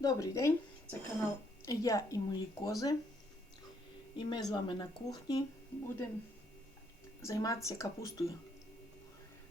Добрий день, це канал Я і мої кози. І ми з вами на кухні будемо займатися капустою.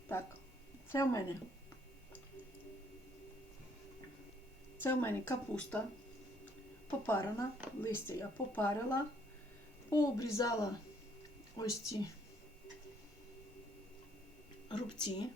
Так, це в мене. Це в мене капуста попарена, листя я попарила, пообрізала ось ці рубці.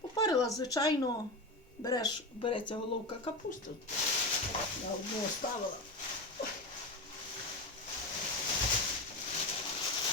Попарила, звичайно, береш, береться головка капусти. Я одну оставила.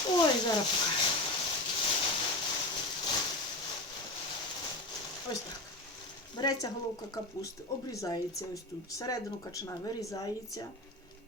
Ой, зараз покажу. Ось так. Береться головка капусти, обрізається ось тут. Всередину качана вирізається,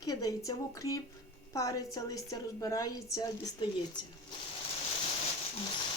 кидається в укріп, париться, листя розбирається, дістається. Ось.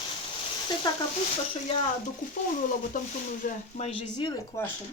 Це та капуста, що я докуповувала, бо там тому вже майже з'їли квашену.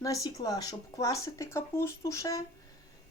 Насікла, щоб квасити капусту ще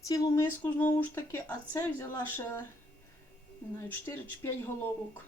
цілу миску знову ж таки, а це взяла ще не знаю, 4 чи 5 головок.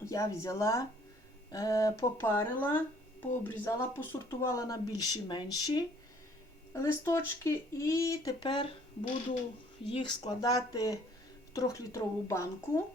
Я взяла, е, попарила, пообрізала, посортувала на більші менші листочки, і тепер буду їх складати в трьохлітрову банку.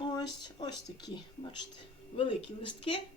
Ось, ось такі, бачите, великі листки.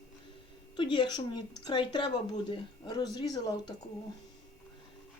Тоді, якщо мені край треба буде, розрізала отаку.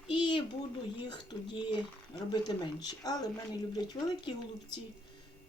І буду їх тоді робити менші. Але в мене люблять великі голубці,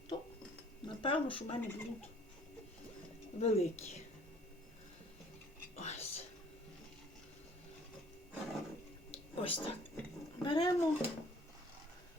то напевно, що в мене будуть великі. Ось. Ось так. Беремо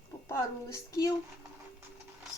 по пару листків,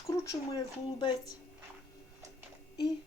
скручуємо як голубець і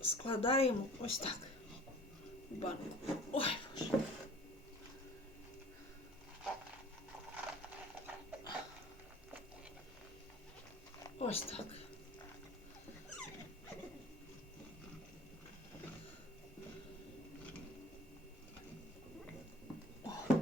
складаємо ось так в банку. Ой, боже. Ось так. О.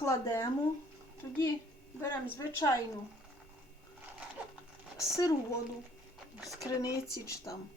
Накладемо, тоді беремо звичайну сиру воду з криниці чи там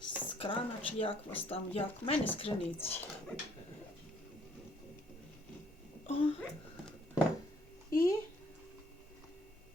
з крана, чи як у вас там, як. У мене з криниці. О. І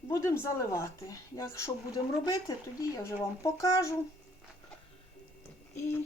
будемо заливати. Якщо будемо робити, тоді я вже вам покажу. І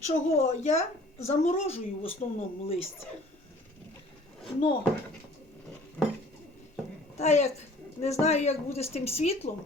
чого я заморожую в основному листя. Но, так як не знаю, як буде з тим світлом,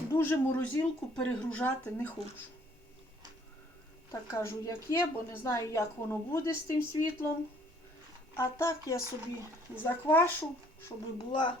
дуже морозилку перегружати не хочу. Так кажу, як є, бо не знаю, як воно буде з тим світлом. А так я собі заквашу, щоб була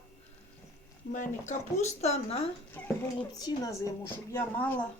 в мене капуста на голубці на зиму, щоб я мала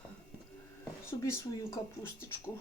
собі свою капусточку,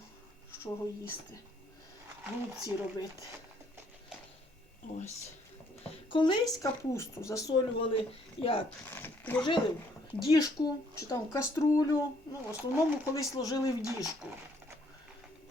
з чого їсти. Голубці робити. Ось. Колись капусту засолювали як? Ложили в діжку чи там в каструлю. Ну, в основному колись ложили в діжку.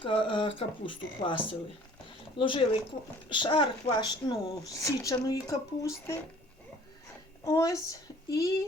Е, Капусту квасили. Ложили шар кваш, ну, січаної капусти. Ось. І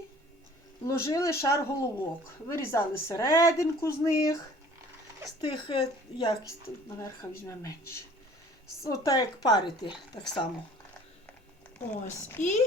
ложили шар головок. Вирізали серединку з них. З тих, е, як тут наверха візьме менше. С- Ота як парити, так само. Ось. І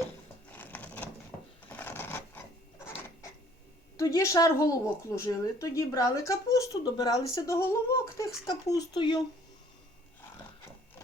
тоді шар головок ложили. Тоді брали капусту, добиралися до головок тих з капустою.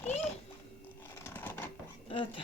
І ете,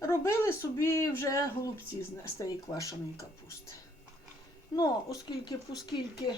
робили собі вже голубці з тієї квашеної капусти. Ну, оскільки, оскільки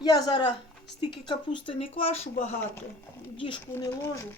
я зараз стільки капусти не квашу багато, діжку не ложу,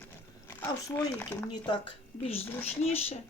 а в слоїки мені так більш зручніше.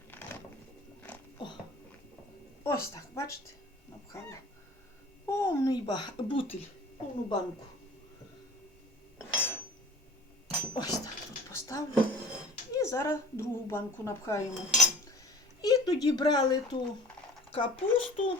О, ось так, бачите, напхала. Повний ба- бутиль, повну банку. Ось так тут поставлю. І зараз другу банку напхаємо. І тоді брали ту капусту,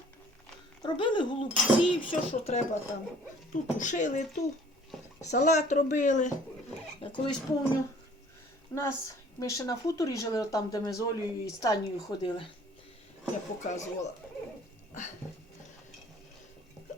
робили голубці, все, що треба там. Тут тушили, тут салат робили. Я колись помню, у нас ми ще на хуторі жили, там, де ми з Олею і Станією ходили. Я показувала.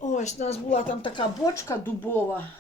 Ось, у нас була там така бочка дубова.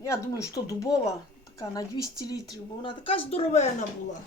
Я думаю, що дубова, така на 200 літрів, бо вона така здоровена була.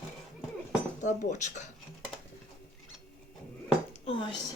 Та бочка. Ось.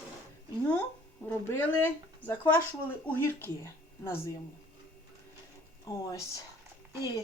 Ну, робили, заквашували огірки на зиму. Ось. І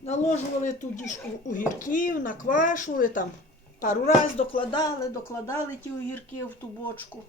наложували ту діжку огірків, наквашували там. Пару раз докладали, докладали ті огірки в ту бочку.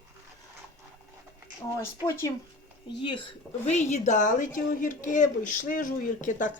Ось потім їх виїдали, ті огірки, бо йшли ж огірки. Так,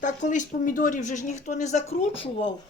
так колись помідорів вже ж ніхто не закручував,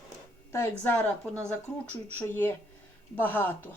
так як зараз поназакручують, що є багато.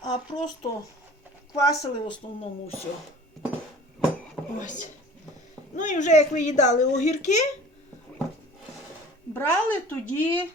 А просто квасили в основному все. Ось. Ну і вже як виїдали огірки, брали тоді,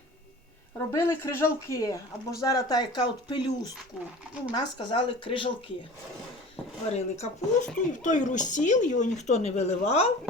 робили крижалки, або зараз та яка от пелюстку. Ну, у нас сказали крижалки. Варили капусту і в той розсіл, його ніхто не виливав.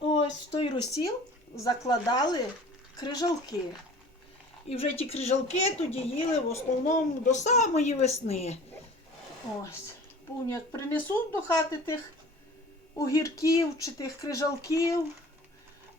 Ось в той розсіл закладали крижалки. І вже ті крижалки тоді їли в основному до самої весни. Ось. Як принесуть до хати тих огірків чи тих крижалків,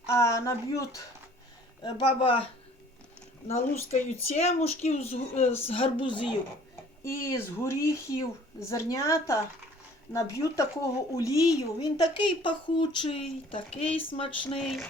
а наб'ють е, баба налускають сімушків з, е, з гарбузів і з горіхів зернята наб'ють такого олію. Він такий пахучий, такий смачний.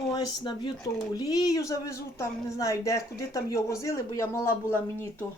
Ось наб'ють ту олію, завезу там, не знаю, де, куди там його возили, бо я мала була мені то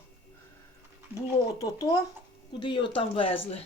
було ото-то, куди його там везли.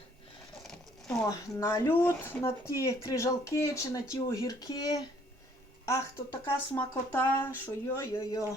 О, на лід, на ті крижалки чи на ті огірки. Ах, то така смакота, що йо-йо-йо.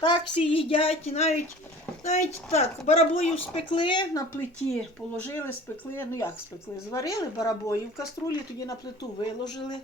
Так всі їдять, навіть, навіть так, барабоїв спекли на плиті, положили, спекли, ну як спекли, зварили барабої в каструлі, тоді на плиту виложили,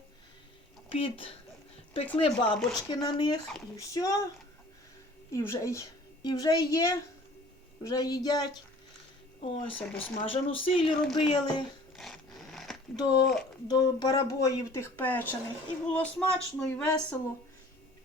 під, пекли бабочки на них і все. І вже, і вже є, вже їдять. Ось, або смажену силі робили до, до барабоїв тих печених. І було смачно і весело.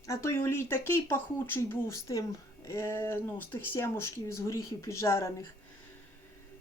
А той олій такий пахучий був з тим, е, ну, з тих сімушків, з горіхів піджарених.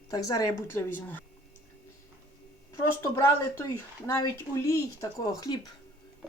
Так, зараз я бутля візьму. Просто брали той навіть олій, такого хліб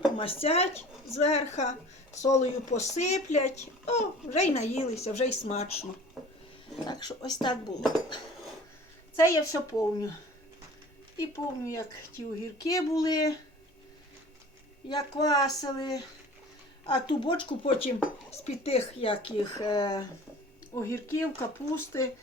помастять зверха, солею посиплять. О, вже й наїлися, вже й смачно. Так що ось так було. Це я все повню. І помню, як ті огірки були, як квасили. А ту бочку потім з-під тих як е, огірків, капусти.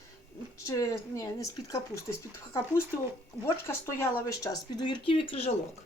Чи ні, не з-під капусти. З-під капусти бочка стояла весь час, з-під огірків і крижалок.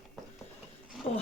О.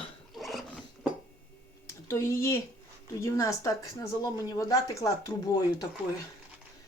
То її тоді в нас так на заломані вода текла трубою такою.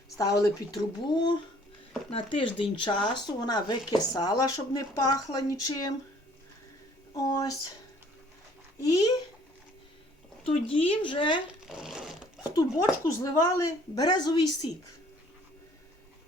Ставили під трубу на тиждень часу, вона викисала, щоб не пахла нічим. Ось. І тоді вже в ту бочку зливали березовий сік.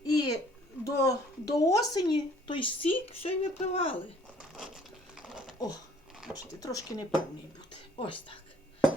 І до, до осені той сік все й випивали. О, бачите, трошки неповний буде. Ось так.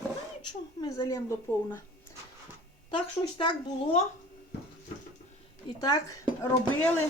Ну нічого, ми залємо до повна. Так ось так було. І так робили.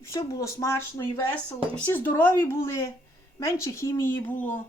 І все було смачно і весело. І всі здорові були, менше хімії було.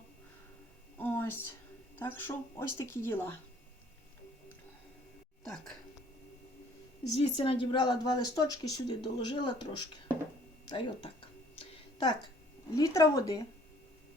Ось. Так що ось такі діла. Так. Звідси надібрала два листочки, сюди доложила трошки. Та й отак. Так, літра води.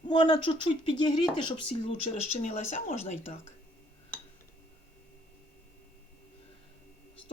Можна чуть-чуть підігріти, щоб сіль лучше розчинилася, а можна і так.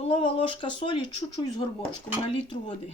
Столова ложка солі чуть-чуть з горбочком на літру води.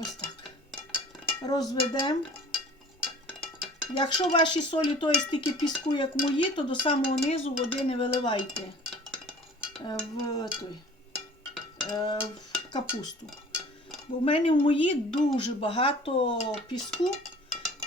Ось так. Розведемо. Якщо ваші солі то є стільки піску, як мої, то до самого низу води не виливайте е, в, той, е, в капусту. Бо в мене в моїй дуже багато піску,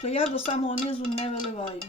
то я до самого низу не виливаю.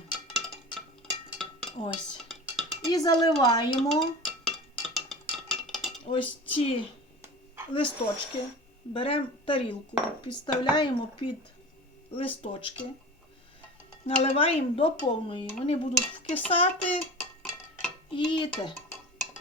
Ось. І заливаємо ось ці листочки. Беремо тарілку, підставляємо під листочки, наливаємо до повної. Вони будуть вкисати і те.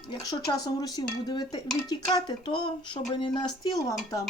якщо часом розсіл буде витікати, то щоб не на стіл вам там,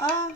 а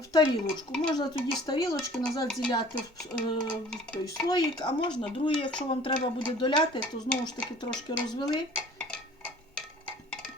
в тарілочку. Можна тоді з тарілочки назад зіляти в, е, в той слоїк, а можна другий, якщо вам треба буде доляти, то знову ж таки трошки розвели,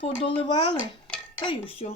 подоливали, та й все.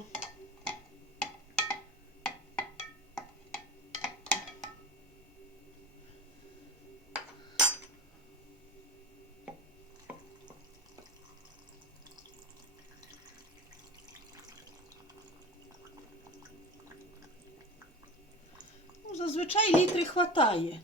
Ну, зазвичай літри хватає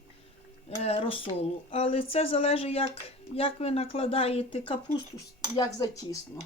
е, розсолу, але це залежить, як, як ви накладаєте капусту, як затісно.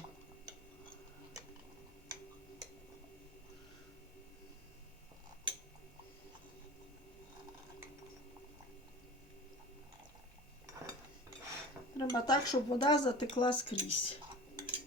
Треба так, щоб вода затекла скрізь.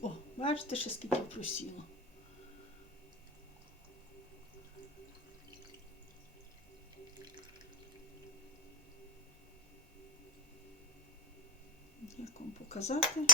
О, бачите, ще скільки просіло. Як вам показати?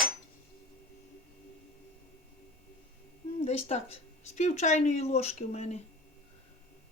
Десь так, з пів чайної ложки в мене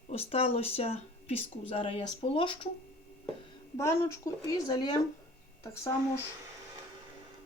осталося піску. Зараз я сполощу баночку і зальєм так само ж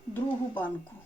другу банку.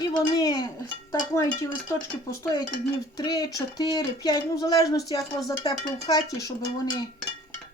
І вони так мають ті листочки постоять днів 3, 4, 5, ну в залежності, як вас затепло в хаті, щоб вони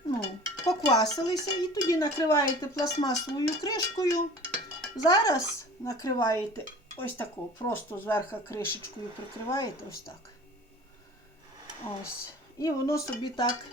ну, поквасилися. І тоді накриваєте пластмасовою кришкою. Зараз накриваєте ось таку, просто зверху кришечкою прикриваєте ось так. Ось. І воно собі так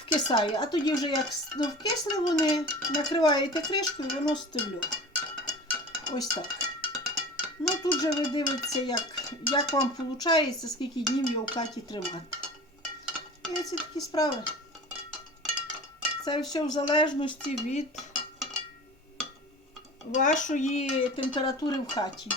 вкисає. А тоді вже як ну, вкисли вони, накриваєте кришкою, воно стивлю. Ось так. Ну тут же ви дивитеся, як, як вам виходить, скільки днів його в хаті тримати. І оці такі справи. Це все в залежності від вашої температури в хаті.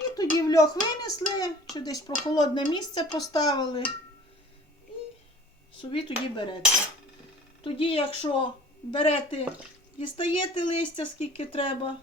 І тоді в льох винесли, чи десь прохолодне місце поставили. І собі тоді берете. Тоді, якщо берете, дістаєте листя, скільки треба,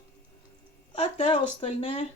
а те остальне,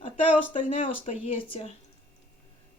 а те остальне остається.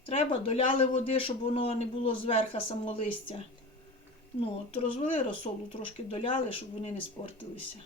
Треба доляли води, щоб воно не було зверху само листя. Ну, от розвели розсолу, трошки доляли, щоб вони не спортилися.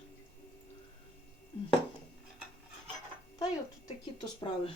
Та й от такі то справи.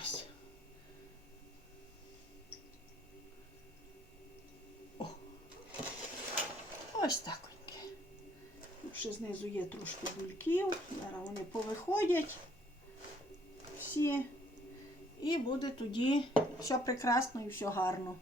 Ось. О. Ось так. Тут ще знизу є трошки бульків. Зараз вони повиходять всі. І буде тоді все прекрасно і все гарно.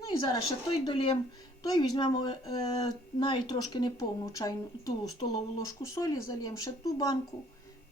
Ну і зараз ще той долєм. Той візьмемо е, навіть трошки неповну чайну ту столову ложку солі, зальємо ще ту банку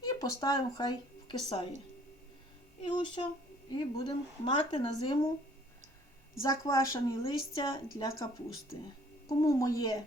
і поставимо, хай вкисає. І усе. І будемо мати на зиму заквашені листя для капусти. Кому моє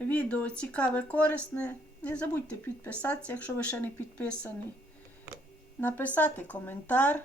відео цікаве, корисне, не забудьте підписатися, якщо ви ще не підписані. Написати коментар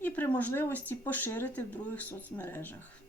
і при можливості поширити в других соцмережах.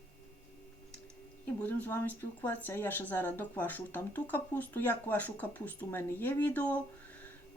І будемо з вами спілкуватися. Я ще зараз доквашу там ту капусту. Як квашу капусту, у мене є відео.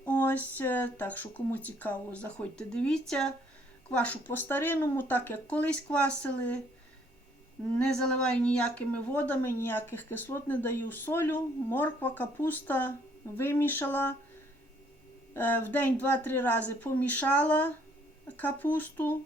Ось, е, так що кому цікаво, заходьте, дивіться. Квашу по-старинному, так як колись квасили. Не заливаю ніякими водами, ніяких кислот не даю солю, морква, капуста вимішала. Е, В день 2-3 рази помішала капусту,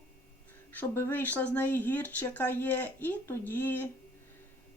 щоб вийшла з неї гірч, яка є. І тоді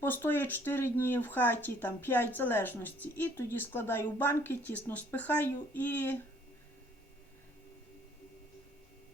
постоять 4 дні в хаті, там 5 в залежності. І тоді складаю в банки, тісно спихаю і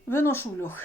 виношу льох.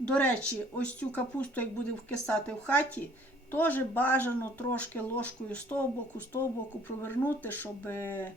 До речі, ось цю капусту, як буде вкисати в хаті, теж бажано трошки ложкою з того боку, з того боку провернути, щоб, е,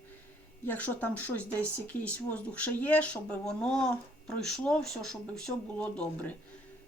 якщо там щось десь, якийсь воздух ще є, щоб воно пройшло все, щоб все було добре.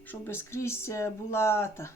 Щоб скрізь е, була та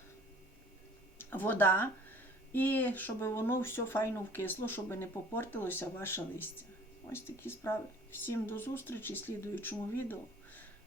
вода, І щоб воно все файно вкисло, щоб не попортилося ваше листя. Ось такі справи. Всім до зустрічі в слідуючому відео.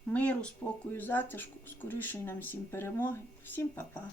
Миру, спокою, затишку, скорішої нам всім перемоги. Всім па-па.